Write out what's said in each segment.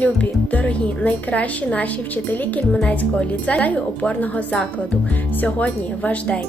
Дорогі найкращі наші вчителі Кільменецького ліцею опорного закладу. Сьогодні ваш день.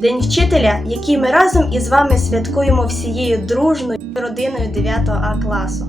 День вчителя, який ми разом із вами святкуємо всією дружною родиною 9 А класу.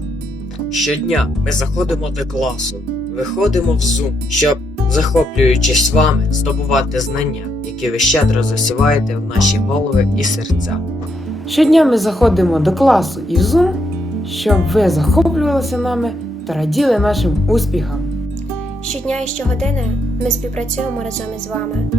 Щодня ми заходимо до класу, виходимо в Zoom, щоб, захоплюючись вами, здобувати знання, які ви щедро засіваєте в наші голови і серця. Щодня ми заходимо до класу і в Zoom, щоб ви захоплювалися нами та раділи нашим успіхам. Щодня і щогодини ми співпрацюємо разом із вами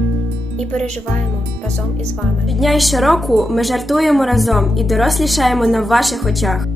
і переживаємо разом із вами. Дня і щороку ми жартуємо разом і дорослішаємо на ваших очах.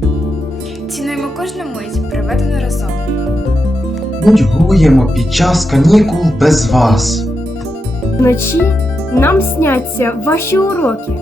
Цінуємо кожну мить, проведену разом. Нудьгуємо під час канікул без вас. Вночі нам сняться ваші уроки,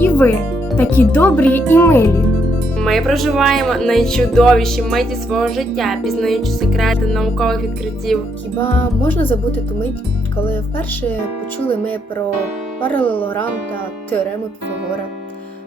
і ви такі добрі і милі. Ми проживаємо найчудовіші миті свого життя, пізнаючи секрети наукових відкриттів. Хіба можна забути ту мить, коли вперше почули ми про паралелограм та теорему Піфагора,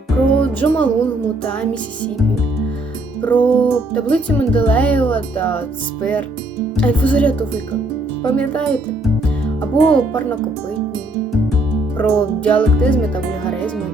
про Джомалунгму та Місісіпі, про таблицю Менделеєва та Цпер, а інфузорія Товика, пам'ятаєте? Або парнокопитні, про діалектизми та вульгаризми.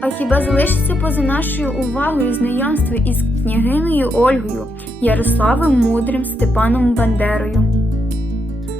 А хіба залишиться поза нашою увагою знайомство із княгинею Ольгою, Ярославом Мудрим, Степаном Бандерою?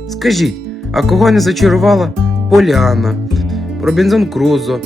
Скажіть, а кого не зачарувала Поліана, Робінзон Крузо,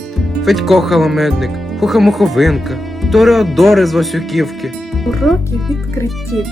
Федько Халамедник, Хуха Муховинка, Тореодори з Васюківки? Уроки відкриттів,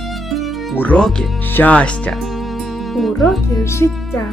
Уроки щастя! уроки життя.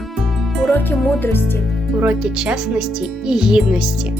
Уроки мудрості. уроки чесності і гідності.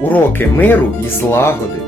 Уроки миру і злагоди.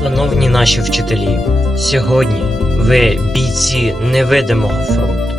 Шановні наші вчителі, сьогодні ви бійці невидимого фронту.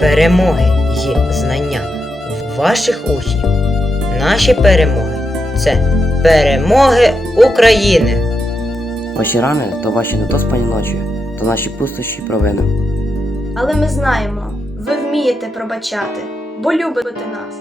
Перемоги і знання ваших учнів. Наші перемоги це перемоги України. Ваші рани то ваші недоспані ночі, то наші пустощі провини. Але ми знаємо, ви вмієте пробачати, бо любите нас.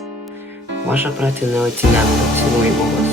Ваша праця неоціненна, цінуємо вас.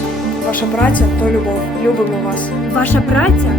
Ваша праця то любов. Любимо вас. Ваша праця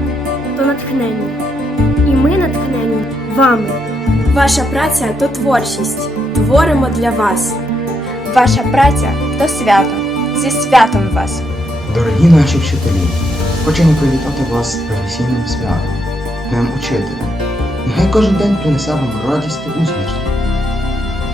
то натхнення. І ми натхнені вами. Ваша праця то творчість. Творимо для вас. Ваша праця то свято. Зі святом вас. Дорогі наші вчителі, хочемо привітати вас з професійним святом, Днем Учителя. Нехай кожен день принесе вам радість та усмішки.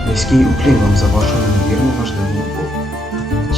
Низький уклін вам за вашу неймовірно важливу.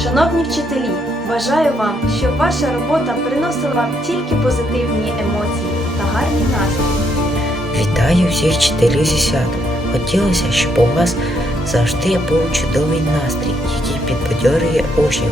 Шановні вчителі, бажаю вам, щоб ваша робота приносила вам тільки позитивні емоції та гарний настрій. Вітаю всіх вчителів зі святом. Хотілося, щоб у вас завжди був чудовий настрій, який підбадьорює учнів,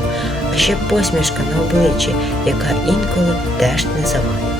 а ще посмішка на обличчі, яка інколи теж не завадить.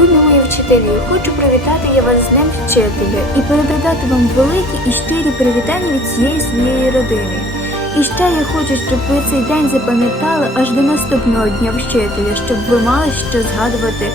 Любі мої вчителі, хочу привітати я вас з Днем вчителя і передати вам великі і щирі привітання від всієї своєї родини. І ще я хочу, щоб ви цей день запам'ятали аж до наступного дня вчителя, щоб ви мали що згадувати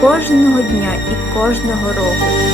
кожного дня і кожного року.